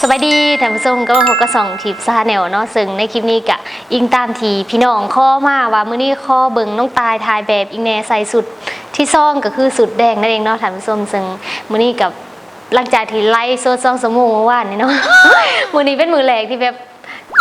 สวัสดีท่านผู้ชมก็พบกับสองทิปซาแนวเนาะซึ่งในคลิปนี้กะอิงตามทีพี่น้องข้อมาว่ามื้อนี้ข้อเบิ่งน้องตายถ่ายแบบอิงแน่ใส่สุดที่ซ่องก็คือสุดแดงนั่นเองเนาะท่านผู้ชมซึ่งมื้อนี้กับหลังจากที่ไล่โซดซ่องสมงเมื่อวานนี่เนาะมื้อนี้เป็นมื้อแรกที่แบบ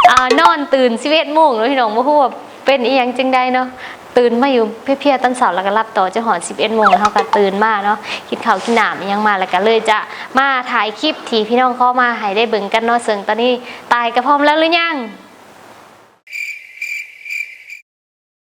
อ่านอนตื่น11โมงเนาะพี่น้องบ่ฮู้ว่าเป็นอีหยังจังใดเนาะ ตื่นมาอยู่เพียๆต้นเสาแล้วก็รับต่อจะหอน11โมงแล้วเขาก็ตื่นมาเนาะกินข้าวกินน้ำยังมาแล้วก็เลยจะมาถ่ายคลิปที่พี่น้องเข้ามาให้ได้เบิ่งกันเนาะซึ่งตอนนี้ตายกระพร้อมแล้วหรือยัง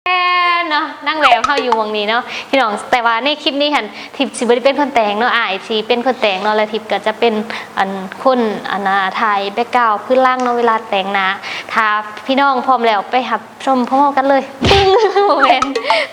แม่ เนาะนั่งแววเข้าอยู่วงนี้เนาะพี่น้องแต่ว่าในคลิปนี้หันทิพย์สิบริเป็นคนแต่งเนาะอายสีเป็นคนแต่งเนาะแล้วทิพย์ก็จะเป็นอันคนอันนาไทยแบกเก่าพื้นล่างเนาะเวลาแต่งนะถ้าพี่น้องพร้อมแล้วไปหับชมพร้อมกันเลยปิ้งโมเมน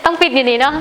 ต้องปิดอยู่นี่เนาะ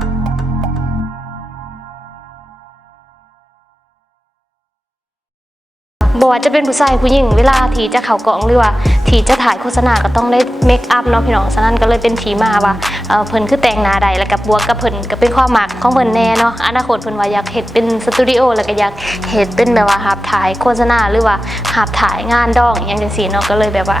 บอว่าจะเป็นผู้ชายผู้หญิงเวลาทีจะเข่ากล่องหรือว่าทีจะถ่ายโฆษณาก็ต้องได้เมคอัพเนาะพี่น้องฉะนั้นก็เลยเป็นทีมาว่าเออเพิ่นคือแต่งหน้าใดแล้วกับบวกกับเพิ่นก็เป็นความหมักของเพิ่นแน่เนาะอนาคตเพิ่นว่าอยากเฮ็ดเป็นสตูดิโอแล้วก็อยากเฮ็ดเป็นแบบว่าหาบถ่ายโฆษณาหรือว่าหาบถ่ายงานดองอย่างจังซี่เนาะก็เลยแบบว่า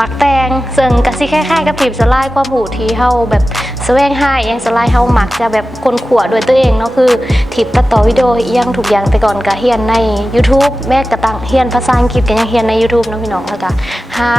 มักแตงซึ่งกะสิคล้ายๆกับทีมสไลด์ความหูที่เฮาแบบแสวงหาอยังสไลด์เฮามักจะแบบคนขวด้วยตัวเองเนาะคือทิปตัดต่อวิดีโออีหยังทุกอย่างแต่ก่อนก็เฮียนใน YouTube แม่ก็ตั้งเฮียนภาษาอังกฤษก็ยังเฮียนใน YouTube เนาะพี่น้องแล้วก็หา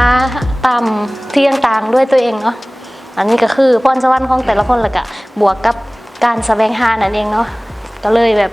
ตามที่ต่างๆด้วยตัวเองเนาะอันนี้ก็คือพรสวรรค์ของแต่ละคนแล้วก็บวกกับการแสวงหานั่นเองเนาะก็เลยแบบ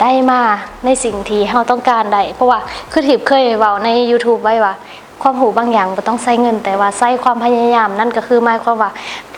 ได้มาในสิ่งที่เราต้องการได้ เพราะว่าคือทิพย์เคยเว้าใน YouTube ไว้ว่า ความหูบางอย่างบ่ต้องใช้เงิน แต่ว่าใช้ความพยายามนั่นก็คือหมายความว่า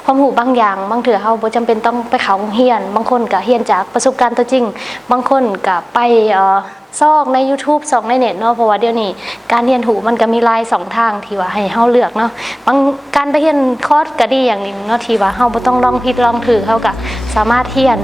ความหูบางอย่าง บางเถื่อเฮาบ่จำเป็นต้องไปเขาเรียน บางคนก็เรียนจากประสบการณ์ตัวจริง บางคนก็ไปเอ่อซอกใน YouTube ซอกในเน็ตเนาะเพราะว่าเดี๋ยวนี้การเรียนหูมันก็มีหลายสองทางที่ว่าให้เฮาเลือกเนาะบางการไปเรียนคอร์สก็ดีอย่างหนึงเนาะที่ว่าเฮาบ่ต้องลองผิดลองถูกเฮาก็สามารถเรียน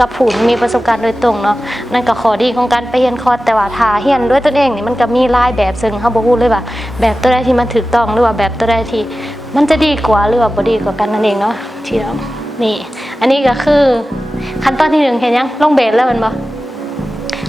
กับผู้ที่มีประสบการณ์โดยตรงเนาะนั่นก็ข้อดีของการไปเรียนคอร์สแต่ว่าถ้าเรียนด้วยตนเองนี่มันก็มีหลายแบบซึ่งเฮาบ่ฮู้เลยว่า แบบตัวใดที่มันถูกต้องหรือว่าแบบตัวใดที่ มันจะดีกว่าหรือว่าบ่ดีกว่ากันนั่นเองเนาะที่เรานี่ อันนี้ก็คือขั้นตอนที่หนึ่งเห็นยังลงเบสแล้วแมันบ่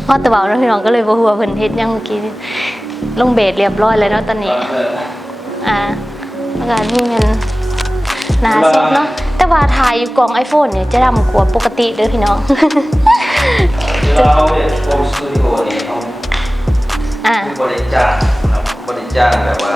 พอแตะเบาเนาะพี่น้องก็เลยบ่ฮู้ว่าเพิ่นเฮ็ดยังเมื่อกี้ลงเบสเรียบร้อยแล้วเนาะตอนนี้ อ่าแล้วก็นี่มัน หนาซิดเนาะแต่ว่าถ่ายอยู่กล่อง iPhone เนี่ยจะดำกว่าปกติเด้อพี่น้อง เราเนี่ยโฮมสตูดิโอนี่เขาอ่าคือบริจาคครับบริจาคแบบว่า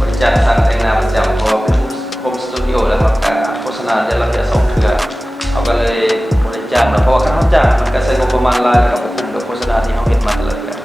บริจาคสร้างแต่งหน้าประจำเพราะว่าเป็นโฮมสตูดิโอแล้วครับการโฆษณาเดือนละเดือนสองเทื่อเขาก็เลยบริจาคแล้วเพราะว่าค่าเขาจ้างมันก็ใช้งบประมาณรายแล้วก็บ่คุ้มกับโฆษณาที่เขาเห็นมาแต่ละเดือน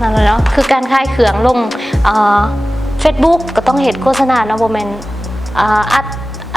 นั่นแหละเนาะคือการคลายเขืองลงเอ่อ Facebook ก็ต้องเห็นโฆษณาเนาะบ่แม่น อัด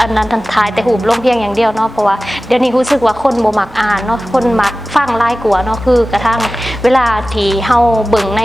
อันนั้นทันทายแต่หูบลงเพียงอย่างเดียวเนาะเพราะว่าเดี๋ยวนี้รู้สึกว่าคนบ่มักอ่านเนาะคนมักฟังหลายกว่าเนาะคือกระทั่งเวลาที่เฮาเบิ่งใน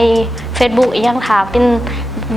Facebook อีกอย่างถามเป็น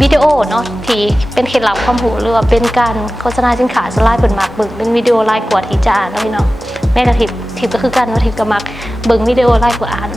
วิดีโอเนาะที่เป็นเคล็ดลับความรู้หรือว่าเป็นการโฆษณาสินค้าสไลด์เพิ่นมักเบิ่งเป็นวิดีโอหลายกว่าที่จะอ่านเนาะพี่น้องแม่กับทิปทิปก็คือกันเนาะทิปก็มักเบิ่งวิดีโอหลายกว่าอ่าน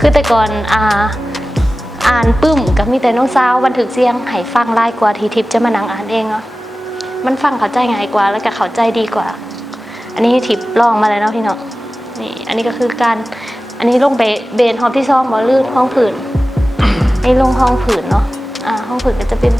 คือแต่ก่อนอ่าอ่านปึ้มก็มีแต่น้องสาวบันทึกเสียงให้ฟังไล่กว่าทีทิพย์จะมานั่งอ่านเองเนาะ มันฟังเข้าใจง่ายกว่า แล้วก็เข้าใจดีกว่า อันนี้ทิพย์ลองมาเลยเนาะพี่น้องนี่อันนี้ก็คือการ อันนี้ลงไปเบนห้องที่ซองบอลื่นห้องผืนนี่ลงห้องผืนเนาะอ่าห้องผืนก็จะเป็น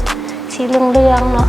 สีเรื่องๆเนาะ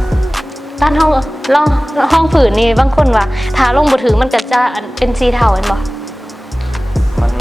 ด้านห้องลองห้องผืนนี่บางคนว่าถ้าลงบ่ถือมันก็จะเป็นสีเทาเห็นบ่มัน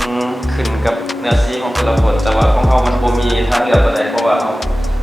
ขึ้นกับเนื้อซีของแต่ละคนแต่ว่าของเขามันบ่มีทางเลือกอะไรเพราะว่าเขา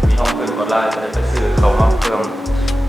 มีห้องเพิ่มออนไลน์ก็เลยไปซื้อเขามาเพิ่ม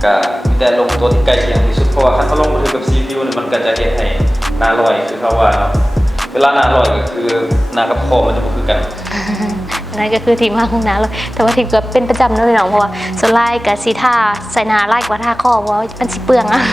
ก็มีแต่ลงตัวที่ใกล้เคียงที่สุดเพราะว่าคันเขาลงมาถือกับซีพิวเนี่ยมันก็จะเฮ็ดให้นาลอยคือเขาว่าเนาะเวลานาลอยก็คือนากับคอมันจะบ่คือกัน อันนั่นก็คือทีมมาของน้าเลย แต่ว่าทีมก็เป็นประจำเนอะพี่น้องเพราะว่าส่วนไล่กับสีท่าใส่นาไล่กว่าท่าข้อเพราะว่ามันสิเปลืองอะ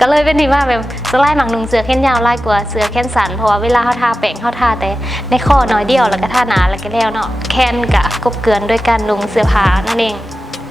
ก็เลยเป็นทีมว่าแบบสไลด์หมักหนุ่งเสือแขนยาวไล่กว่าเสือแขนสันเพราะว่าเวลาเขาท่าแป้งเขาท่าแต่ในข้อน้อยเดียวแล้วก็ท่าหนาแล้วก็แล้วเนาะแขนกับกบเกลือนด้วยการลงเสื้อผ้านั่นเอง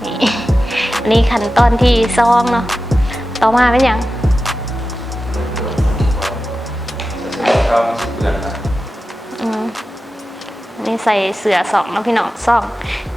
นี่ นนี้ขั้นตอนที่ซองเนาะต่อมาเป็นหยังเขามันสิเปลืองนะอืมอันนี่ใส่เสือสองเนาะพี่น้องสอง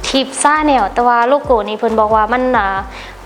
ทิปซ่าแนวแต่ว่าโลโก้นี่เพิ่นบอกว่ามันอ่า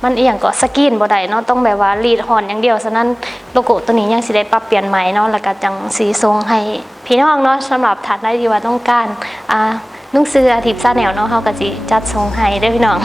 มันอีหยังก็สกรีนบ่ได้เนาะต้องแบบว่ารีดฮอนอย่างเดียวฉะนั้นโลโก้ตัวนี้ยังสิได้ปรับเปลี่ยนใหม่เนาะแล้วก็จังสีทรงให้พี่น้องเนาะสำหรับฐานได้ที่ว่าต้องการอ่านุ่งเสื้อทิปซ่าแนวเนาะเฮาก็สิจัดทรงให้เด้อพี่น้อง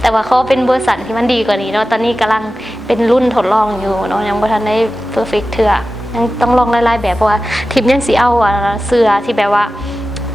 แต่ว่าเขาเป็นเวอร์สันที่มันดีกว่านี้เนาะตอนนี้กำลังเป็นรุ่นทดลองอยู่เนาะยังบ่ทันได้เพอร์เฟกเทื่อยังต้องลองหลายๆแบบเพราะว่าทิปยังสิเอาอะเสื้อที่แบบว่า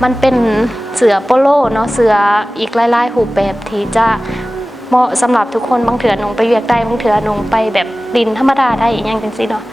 มันเป็นเสือโปโลเนาะเสืออีกหลายๆหูแบบที่จะเหมาะสำหรับทุกคนบางเถื่อนงไปเวียกได้บางเถื่อนงไปแบบดินธรรมดาได้อีกอย่างจังซี่เนาะ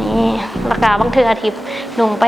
นี่ราคาบางเถื่อทิพย์หนงไป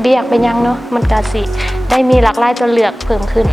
เบียกไปยังเนาะมันก็สิได้มีหลากหลายตัวเลือกเพิ่มขึ้น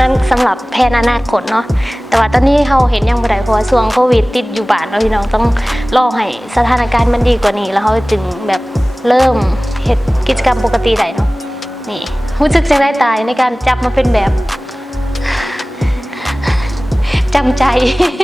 นั้นสำหรับแพนอนาคตเนาะแต่ว่าตอนนี้เราเห็นยังบ่ได้เพราะว่าช่วงโควิดติดอยู่บ้านเนาะพี่น้องต้องรอให้สถานการณ์มันดีกว่านี้แล้วเขาจึงแบบเริ่มเฮ็ดกิจกรรมปกติได้เนาะนี่รู้สึกจังได้ตายในการจับมาเป็นแบบจำใจ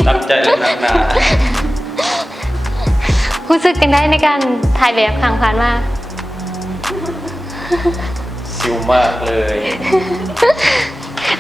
ตั้งใจเลยนักหนารู้สึกจังได้ในการถ่ายแบบครั้งผ่านมาซิวมากเลย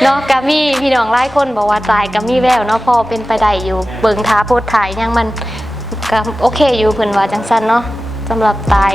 เนาะกามี่พี่น้องหลายคนบอกว่าตายกามี่แววเนาะพอเป็นไปได้อยู่เบิ่งท้าโพดถ่ายยังมันก็โอเคอยู่เพิ่นว่าจังซั่นเนาะสำหรับตาย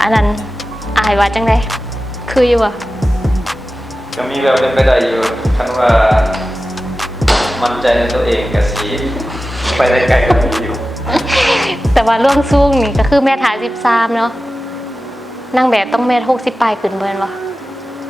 อันนั้นอายว่าจังไดคืออยู่อะก็มีแบบเป็นไปได้อยู่คันว่ามั่นใจในตัวเองกับสีไปได้ไกลกว่านี้อยู่ แต่ว่าเรื่องสูงนี่ก็คือแม่ถ่าย13เนาะนางแบบต้องแม่60ปลายขึ้นเบิ่นวะ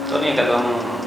ตัวนี้ก็ต้องเบิ่งมุม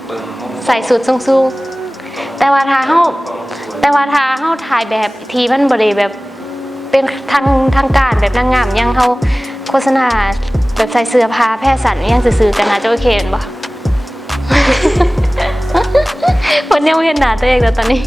ใส่สูทสูงๆ แต่ว่าทาเฮาแต่ว่าทาเฮาถ่ายแบบทีมันบ่ได้แบบเป็นทางทางการแบบนางงามอยังเฮาโฆษณาแบบใส่เสื้อผ้าแพทย์สันอหยังซื่อๆกันนะจะโอเคเห็นบ่วันนี้เห็นหน้าตัวเองแล้วตอนนี้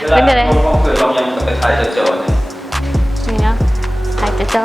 เวลาเป็นอะไรเราเปิดเรายังกับไปถ่ายเจอๆเนี่ยนี่เนาะถ่ายจะจ้อ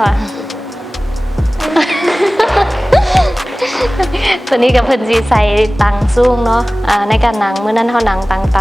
ตัวนี้กับเพิ่นสีใส่ตังสูงเนาะอ่าในการหนังมื้อนั้นเฮาหนังตังต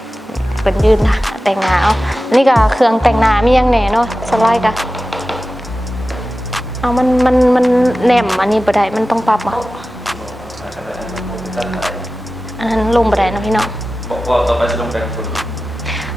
ำเพิ่นยืนนะแต่งหน้าเอาอันนี่ก็เครื่องแต่งหน้ามียังแหน่เนาะสไลด์กะเอามันมันมันแหนมอันนี้บ่ได้มันต้องปรับบ่อันนั้นลงบ่ได้นะพี่น้องบอกว่าต่อไปจะลงแปลงฝุ่น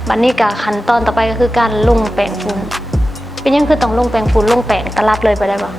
บัดนี้ก็ขั้นตอนต่อไปก็คือการลงแป้งฝุ่นเป็นยังคือต้องลงแป้งฝุ่นลงแป้งตลับเลยไปได้บ่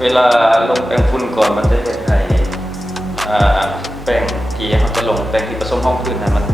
เวลาลงแปลงฝุ่นก่อนมันจะเห็นให้อ่าแปลงที่เขาจะลงแปลงที่ผสมห้องพื้นนะมัน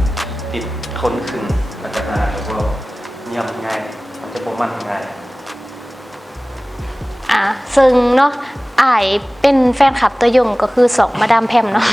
ติดคนขึ้นมันจะหนาแล้วก็เงียบง่ายมันจะบ่มันง่ายอ่าซึ่งเนาะอายเป็นแฟนคลับตัวยงก็คือสองมาดามแพมเนาะ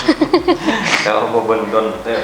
แต่ว่าบ่เบิ่งดนเด้อ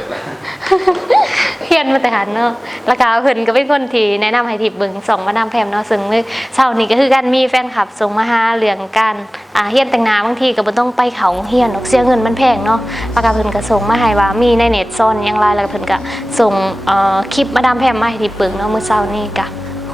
เฮียนมาแต่หันเนาะแล้วก็เพิ่นก็เป็นคนที่แนะนำให้ทิปเบิ่งส่งมาดาแพมเนาะซึ่งมื้อเช้านี้ก็คือกันมีแฟนคลับส่งมาหาเรื่องการอ่าเฮียนแต่งหน้าบางทีก็บ่ต้องไปเขาเฮียนดอกเสียเงินมันแพงเนาะแล้วก็เพิ่นก็ส่งมาให้ว่ามีในเน็ตซ่อนอย่างไรแล้วเพิ่นก็ส่งเอ่อคลิปมาดาแพมมาให้ทิปเบิ่งเนาะมื้อเช้านี้ก็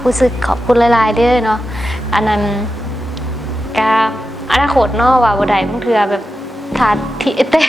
รู้สึกขอบคุณหลายๆเด้อเนาะอันนั้นกาอนาคตเนาะว่าบ่ได้บางเทื่อแบบ ถาที่เต้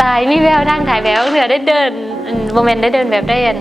ตายมีแววทางถ่ายแบบบางเทื่อได้เดินอืมบ่แม่นได้เดินแบบได้อัน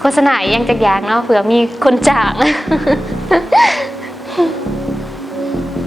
โฆษณาอิหยังจักอย่างเนาะเผื่อมีคนจ้าง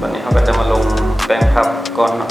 วันนี้เขาก็จะมาลงแปรงพับก่อนเนาะ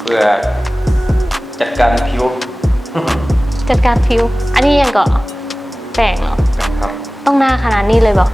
เพื่อจัดการผิว จัดการผิว อันนี้ยังก็แปลงเนาะแปรงพับ ต้องหน้าขนาดนี้เลยบ่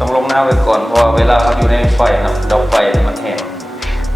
ต้องลงหน้าไว้ก่อนเพราะว่าเวลาเขาอยู่ในไฟนะดอกไฟเนี่ยมันแห้ง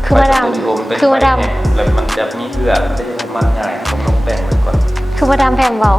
คือมาดามไฟสตูดิโอมันเป็นคือมาดามไฟแห้งแล้วมันจะมีเหือกมันจะมันง่ายต้องลงแปรงไว้ก่อน คือมาดามแพมเว้า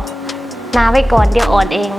หน้าไว้ก่อนเดี๋ยวอ่อนเอง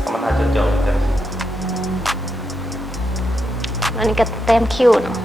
เอามันอาจจะเจาะกันอันนี้ก็แต้มคิ้วเนาะ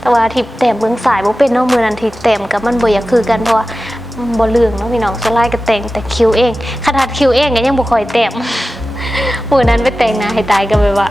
แต่ว่าที่แต้มเบื้องสายบ่เป็นเนาะมือนั้นที่แต้มกับมันบ่อยากคือกันเพราะว่ามันบ่เรื่องเนาะพี่น้องส่วนหลายก็แต่งแต่คิ้วเองขนาดคิ้วเองก็ยังบ่ค่อยแต้มมือนั้นไปแต่งหน้าให้ตายก็แบบว่า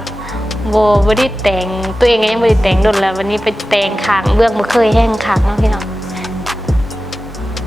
บบ่ได้แต่งตัวเองก็ยังบ่ได้แต่งโดนแล้ว วันนี้ไปแต่งขางเบื้องบ่เคยแห้งขางเนาะพี่น้อง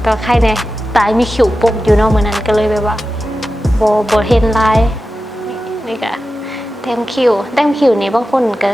ก็ใครแน่ตายมีคิ้วปกอยู่เนาะมื้อนั้นก็เลยแบบว่าโบ่บ่เห็นลายนี่ก็แต้มคิ้วแต้มคิ้วนี่บางคนก็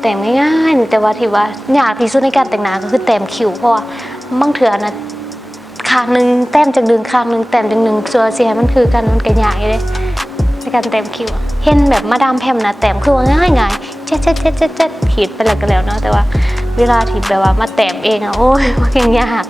แต่งง่ายๆแต่ว่าที่ว่ายากที่สุดในการแต่งหน้าก็คือแต้มคิ้วเพราะว่าบางเถื่อนะข้างหนึ่งแต้มจากดึงข้างหนึ่งแต้มจากหนึ่งส่วนเสียมันคือกันมันก็ยากเลย ในการแต้มคิ้วเห็นแบบมาดามแพมนะแต้มคือว่าง่ายง่ายเช็ดเช็ดเช็ดเช็ดเช็ดขีดไปแล้วก็แล้วเนาะแต่ว่า เวลาที่แบบว่ามาแต้มเองอะโอ้ยมันยังยาก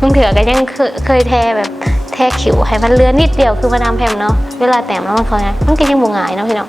บางเถื่อก็ยังเคยเคยแทแบบแทคิวให้มันเลือนนิดเดียวคือมาดามแพมเนาะเวลาแต้มแล้วมันเขาไงมันก็ยังบ่ง่ายเนาะพี่น้อง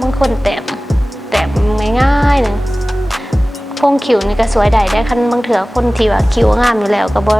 บางคนแต้มแต่ง่ายๆหนึ่งพงคิวนี่ก็สวยได้ได้คันบางเถื่อคนที่ว่าคิวงามอยู่แล้วก็บ่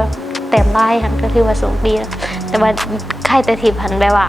แต้มลายคันก็คือว่าสูงดีแต่ว่าใครแต่ที่พันแบบว่า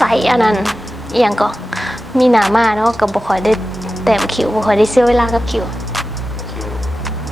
ใส่อันนั้นอหย่างก็มีหนามาเนาะก็บ่ค่อยได้แต้มคิวบ่ค่อยได้เสียเวลากับคิวคิว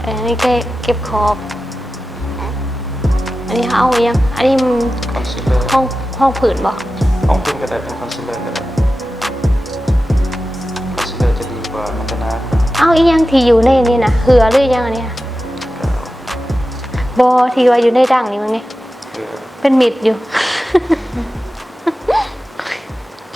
เอันนี้ก็เก็บขอบอันนี้เอาอีกยังอันนี้มันคอนซีลเลอร์ห้องห้องผืนบ่ห้องขึ้นก็ได้เป็นคอนซีลเลอร์ก็ได้คอนซีลเลอร์จะดีกว่ามันจะน้ำเอาอีกยังที่อยู่ในนี่นะเหือหรือยังอันเนี้ยบอที่ว่าอยู่ในดังนี่มั้งนี่คือเป็นมิดอยู่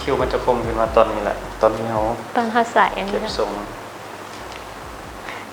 คิ วมันจะคมขึ้นมาตอนนี้แหละ ตอนนี้เขาตอนเขาใส่อันเก็นี้บนะทรง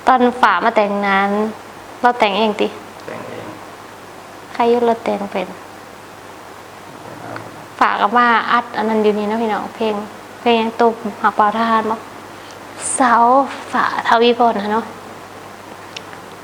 ตอนฝามาแต่งงานเราแต่งเองติแต่งเองใครอยุเราแต่งเป็น ฝากกับว่าอัดอันนั้นอยู่นี่นะพี่น้องเพลง เพลงยังตุบหักเปล่าทหารมั้งเสาฝาทวีพรนะเนาะ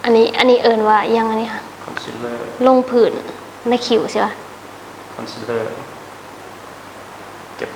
อันนี้อันนี้เอินว่ายังอันนี้ค่ะคอนซีลเลอร์ลงผื่นในคิวใช่ปะคอนซีลเลอร์เก็บ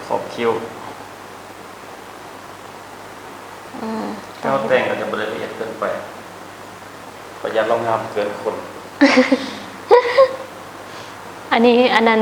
ขอบคิ้วอืมถ้าเราแต่งก็จะบริละเอียดเกินไปประหยัดรองงามเกินคน อันนี้อันนั้น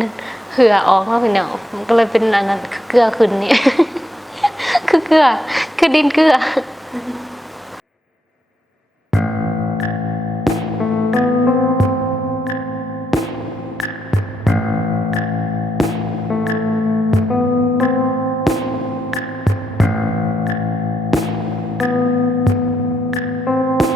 เหือออกแล้วพี่น้องมันก็เลยเป็นอันนั้นเกลือขึ้นนี่ คือเกลือ คือดินเกลือ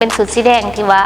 เป็นสุดสีแดงที่ว่า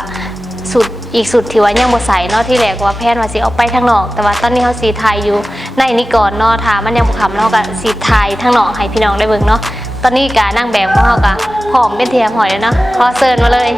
สุดอีกสุดที่ว่ายังบ่ใสเนาะที่แรกว่าแพนว่าสิเอาไปทางนอก แต่ว่าตอนนี้เขาสีไทยอยู่ในนี้ก่อนเนาะถามันยังบ่คำเนาะก็สีไทยทางนอกให้พี่น้องได้เบิ่งเนาะตอนนี้กานั่งแบบของเขาก็พร้อมเป็นเทียมหอยแล้วเนาะขอเซิร์นมาเลย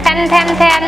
แทนแทนแทน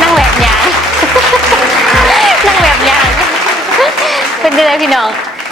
นั่งแบบยางนั่งแบบยางเป็นยังไงพี่น้อง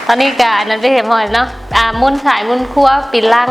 ตอนนี้กาอันนั้นไปเห็นหอยเนาะอ่ามุนสายมุนคั่วปิดลัง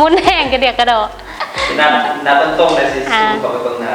มุนแห้งกระเดียกกระโดดหน้าหน้าตรงๆเลยสิอ่าสูงกว่าไปเบิ่งหน้า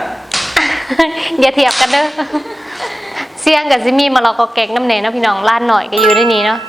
อย่าเทียบกันเด้อเสียงกับซิมีมาลอกอแกงน้ำเนยเนาะพี่น้องล้านหน่อยก็อยู่ในนี้เนาะ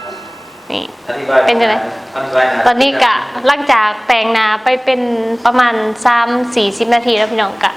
นี่อธิบายเป็นจังไงอธิบายหาตอนนี้กะหลังจากแต่งหนาไปเป็นประมาณ3 40นาทีแล้วพี่น้องกะ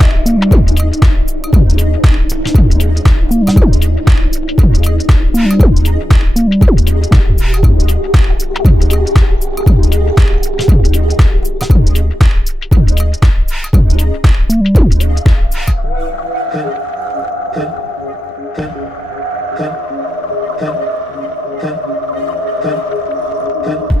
Thank you.